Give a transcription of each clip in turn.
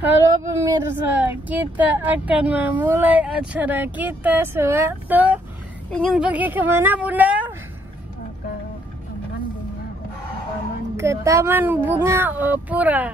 Halo pemirsa, kita akan memulai acara kita sewaktu ingin pergi ke mana bunda? ke taman bunga Ke Taman Bunga Taman Opura.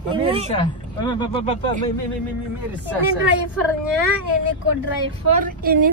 Pemirsa, Bapak, bapak, bapak, mi- mi- mi- mi- mi- mirsa. Ini drivernya, ini co-driver, ini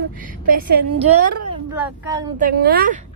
passenger, belakang tengah.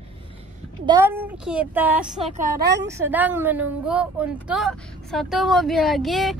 Dan kita sekarang sedang menunggu untuk satu mobil lagi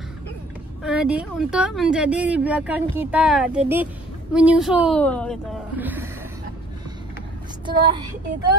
eh, di untuk menjadi di belakang kita. Jadi menyusul gitu. Setelah itu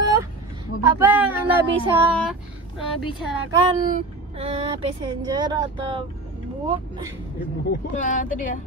apa yang anda bisa eh, bicarakan eh, passenger atau bu? Nah, itu dia.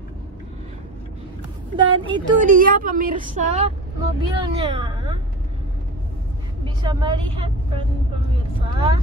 Dan itu dia pemirsa mobilnya. Bisa melihat kan pemirsa?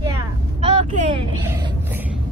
Ya, oke.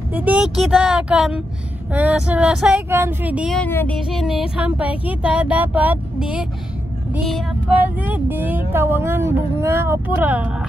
Jadi kita akan eh, selesaikan videonya di sini sampai kita dapat di di apa sih di kawangan bunga opura.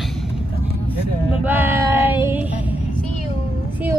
Bye bye. see you See you.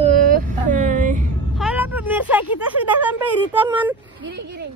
Halo pemirsa, kita sudah sampai di Taman gini gini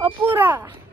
Opura.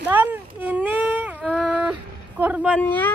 Dan ini eh, korbannya.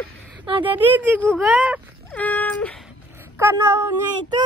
Nah, jadi di Google em, kanalnya itu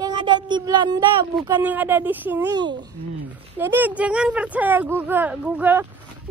yang ada di Belanda, bukan yang ada di sini. Hmm. Jadi jangan percaya Google. Google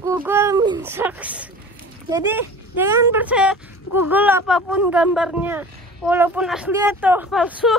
Google minsucks. Jadi jangan percaya Google apa pun gambarnya, walaupun asli atau palsu,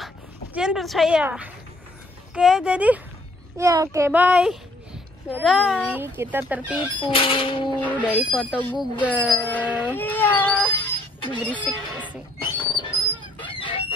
jangan percaya. Oke, jadi ya oke bye. Dadah. Jadi kita tertipu dari foto Google Iya. Duh, berisik sih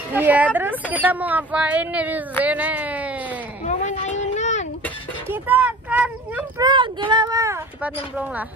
Iya, terus kita mau ngapain nih di sini? Mau main ayunan. Kita akan nyemplung bawah. Cepat nyemplung lah.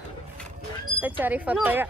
Kita cari foto No. ya.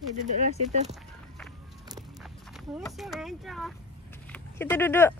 Ya, duduklah situ. Ini sih aja. Situ duduk.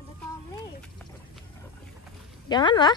Ada kali. Janganlah.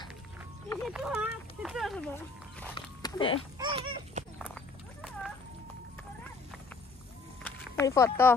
Di situ ah, situ coba. Eh. Mau foto.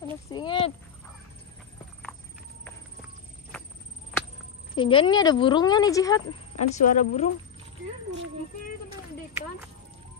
Ada singit. Jangan ini ada burungnya nih Jihad. Ada suara burung. oh burung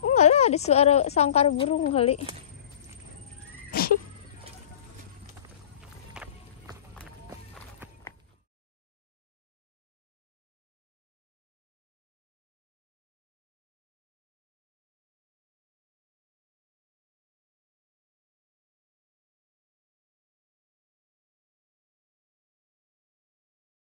Enggak lah, ada suara sangkar burung kali.